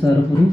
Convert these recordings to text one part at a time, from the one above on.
संसार करू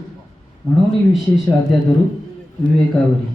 म्हणून विशेष आद्या धरू विवेकावरी.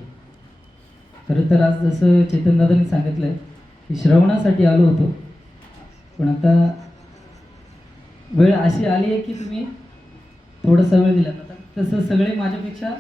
खरं तर आज जसं चेतनदादांनी सांगितलंय की श्रवणासाठी आलो होतो पण आता वेळ अशी आली आहे की तुम्ही थोडासा वेळ दिला. तसं सगळे माझ्यापेक्षा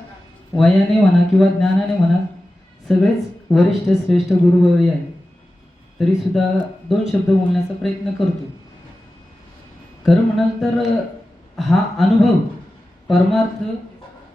वयाने म्हणा किंवा ज्ञानाने म्हणा सगळेच वरिष्ठ श्रेष्ठ गुरुवरी आहे तरी सुद्धा दोन शब्द बोलण्याचा प्रयत्न करतो. खरं म्हणाल तर हा अनुभव परमार्थ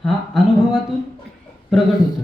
हा अनुभवातून प्रगट होतो.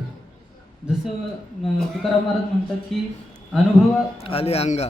जसं तुकाराम महाराज म्हणतात की अनुभवा आले अंगा.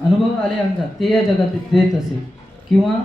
अनुभव आले अंगात ते या जगात देत असे. किंवा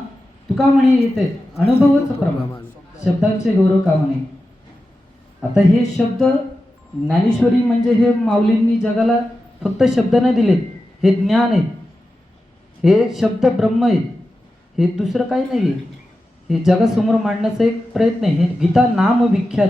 तुका म्हणे येते अनुभवच प्रमाण. शब्दांचे गौरव का म्हणे आता हे शब्द ज्ञानेश्वरी म्हणजे हे माऊलींनी जगाला फक्त शब्द नाही दिलेत हे ज्ञान आहे. हे शब्द ब्रह्म आहेत हे दुसरं काही नाही आहे हे जगासमोर मांडण्याचा एक प्रयत्न आहे. हे गीता नाम विख्यात.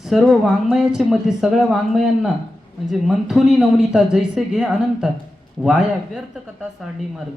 सर्व वाङ्मयाचे मते सगळ्या वाङ्मयांना म्हणजे मंथुनी नवनीता जैसे घे अनंता वाया व्यर्थ कथा सांडी मार्ग.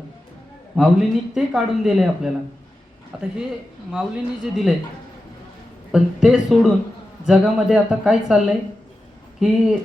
माऊलींनी ते काढून दिले आपल्याला. आता हे माऊलींनी जे दिले पण ते सोडून जगामध्ये आता काय चाललंय? की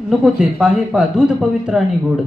नको ते पाहे पा दूध पवित्र आणि गोड.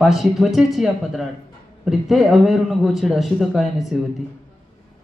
पाशी त्वचेची या पदराड. परी ते अवेरून गोचिड अशुद्ध कायाने सेवती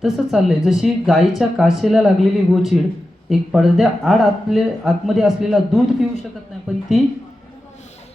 तसं चाललंय. जशी गायीच्या काशेला लागलेली गोचिड एक पडद्या आड आतले आतमध्ये असलेला दूध पिऊ शकत नाही पण ती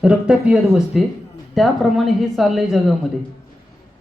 रक्त पियत बसते. त्याप्रमाणे हे चाललंय जगामध्ये.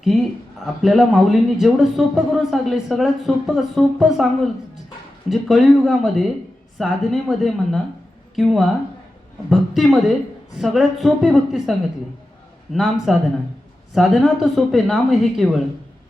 की आपल्याला माऊलींनी जेवढं सोपं करून सांगले सगळ्यात सोपं सोपं सांगू म्हणजे कळियुगामध्ये साधनेमध्ये म्हणा किंवा भक्तीमध्ये सगळ्यात सोपी भक्ती सांगितली. नाम साधना साधना तर सोपे नाम हे केवळ.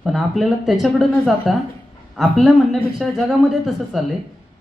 पण आपल्याला त्याच्याकडं न जाता आपल्या म्हणण्यापेक्षा जगामध्ये तसं चाललंय.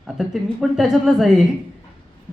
आता ते मी पण त्याच्यातलंच आहे.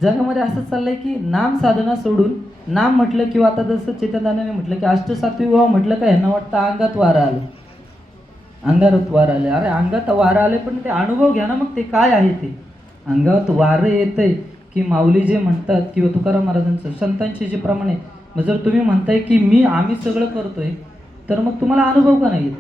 जगामध्ये असं चाललंय की नाम साधना सोडून नाम म्हटलं किंवा आता जसं चेतनदानाने म्हटलं की अष्टसात्वी विवाह म्हटलं का यांना वाटतं अंगात वारा आलं. अंगारात वार आले. अरे अंगात वारं आले पण ते अनुभव घ्या ना मग ते काय आहे ते? अंगात वारं येतंय की माऊली जे म्हणतात किंवा तुकाराम महाराजांचं संतांचे जे प्रमाणे मग जर तुम्ही म्हणताय की मी आम्ही सगळं करतोय तर मग तुम्हाला अनुभव का नाही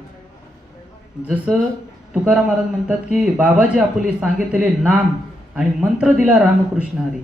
जसं तुकाराम महाराज म्हणतात की बाबाजी आपले सांगितले नाम आणि मंत्र दिला रामकृष्ण हरी.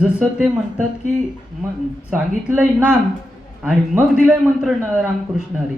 जसं ते म्हणतात की म सांगितलंय नाम आणि मग दिलंय मंत्र न- रामकृष्ण हरी.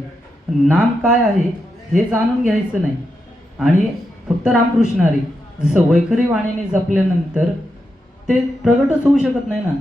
नाम काय आहे हे जाणून घ्यायचं नाही. आणि फक्त रामकृष्ण हरी. जसं वैखरी वाणीने जपल्यानंतर ते प्रगटच होऊ शकत नाही ना.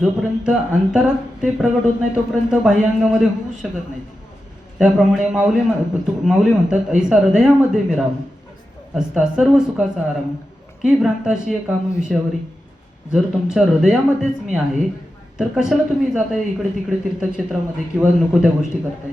जोपर्यंत अंतरात ते प्रगट होत नाही तोपर्यंत बाह्य अंगामध्ये होऊ शकत नाही. त्याप्रमाणे माऊली तु- माऊली म्हणतात ऐसा हृदयामध्ये मी राम असता सर्व सुखाचा आराम. की भ्रांताशी काम विषयावरी? जर तुमच्या हृदयामध्येच मी आहे तर कशाला तुम्ही जाताय इकडे तिकडे तीर्थक्षेत्रामध्ये किंवा नको त्या गोष्टी करताय?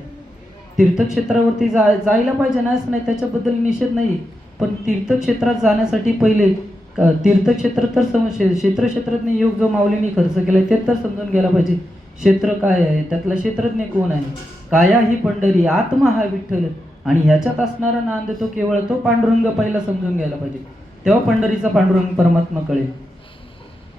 तीर्थक्षेत्रावरती जा जायला पाहिजे ना असं नाही त्याच्याबद्दल निषेध नाही पण तीर्थक्षेत्रात जाण्यासाठी पहिले तीर्थक्षेत्र तर सम क्षे- क्षेत्र क्षेत्रज्ञ योग जो माऊलींनी खर्च केला ते तर समजून घ्यायला पाहिजे. क्षेत्र काय आहे? त्यातला क्षेत्रज्ञ कोण आहे? काया ही पंढरी आत्मा हा विठ्ठल आणि ह्याच्यात असणारा नांद तो केवळ तो पांडुरंग पहिला समजून घ्यायला पाहिजे. तेव्हा पंढरीचा पांडुरंग परमात्मा कळेल.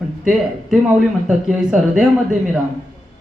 पण ते ते माऊली म्हणतात की ऐसा हृदयामध्ये मी राम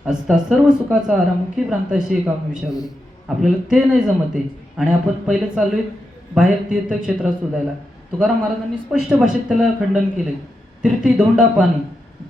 असता सर्व सुखाचा आराम मुखी प्रांताशी काम विषयावरी आपल्याला ते नाही जमते आणि आपण पहिले चाललोय बाहेर तीर्थक्षेत्रात शोधायला. तुकाराम महाराजांनी स्पष्ट भाषेत त्याला खंडन केलंय. तीर्थी धोंडा पाणी.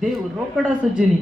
देव रोकडा सज्जनी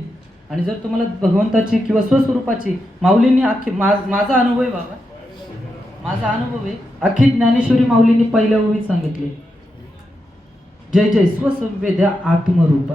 आणि जर तुम्हाला भगवंताची किंवा स्वस्वरूपाची माऊलींनी अख्खी मा- माझा अनुभव आहे बाबा. माझा अनुभव आहे. अख्खी ज्ञानेश्वरी माऊलींनी पहिल्या ओळीत सांगितले. जय जय स्वसंवेद्या आत्मरूपा.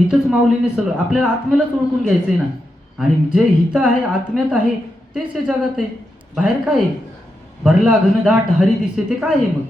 हिथंच माऊलीने सगळं आपल्याला आत्म्यालाच ओळखून घ्यायचंय ना. आणि जे हित आहे आत्म्यात आहे तेच हे जगात आहे. बाहेर काय आहे? भरला घनदाट हरी दिसे ते काय आहे मग?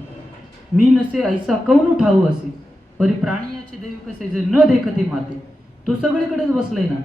मी नसे ऐसा कौन उठाऊ असे? परी प्राणी याचे देव कसे जे न देखते माते? तो सगळीकडेच बसलाय ना?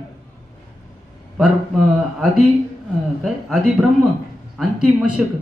पर आधी काय? आधी ब्रह्म अंतिम मशक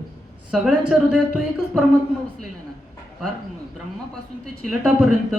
सगळ्यांच्या हृदयात तो एकच परमात्मा बसलेला आहे ना? फार ब्रह्मापासून ते चिलटापर्यंत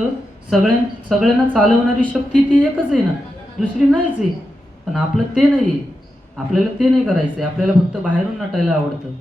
सगळ्यां सगळ्यांना चालवणारी शक्ती ती एकच आहे ना? दुसरी नाहीच आहे. पण आपलं ते नाही आहे आपल्याला ते नाही करायचं आहे आपल्याला फक्त बाहेरून नटायला आवडतं.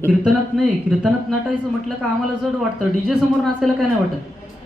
कीर्तनात नाही कीर्तनात नटायचं म्हटलं का आम्हाला जड वाटतं? डीजे समोर नाचायला काय नाही वाटत?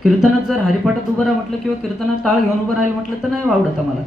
कीर्तनात जर हरिपाठात उभं राहा म्हटलं किंवा कीर्तनात टाळ घेऊन उभं राहील म्हटलं तर नाही आवडत आम्हाला.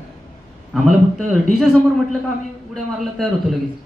आम्हाला फक्त डीजे समोर म्हटलं का आम्ही उड्या मारायला तयार होतो लगेच.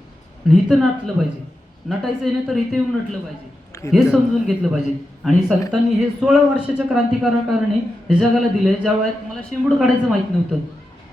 आणि इथं नाटलं पाहिजे. नटायचं नाही तर इथे येऊन नटलं पाहिजे. हे समजून घेतलं पाहिजे. आणि संतांनी हे सोळा वर्षाच्या क्रांतिकारकाने हे जगाला दिले ज्या वयात मला शेंबूड काढायचं माहीत नव्हतं.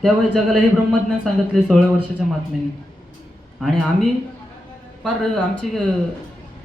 त्या वयात जगाला हे ब्रह्मज्ञान सांगितले सोळा वर्षाच्या महात्म्याने आणि आम्ही फार आमची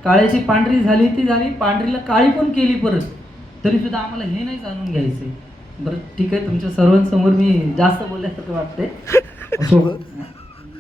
काळ्याची पांढरी झाली ती झाली. पांढरीला काळी पण केली परत. तरी सुद्धा आम्हाला हे नाही जाणून घ्यायचंय. बरं ठीक आहे. तुमच्या सर्वांसमोर मी जास्त बोलल्यासारखं वाटतंय. असो.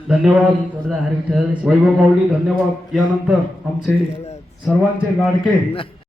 धन्यवाद. थोडा हर विठ्ठल वैभव माऊली धन्यवाद. यानंतर आमचे सर्वांचे लाडके.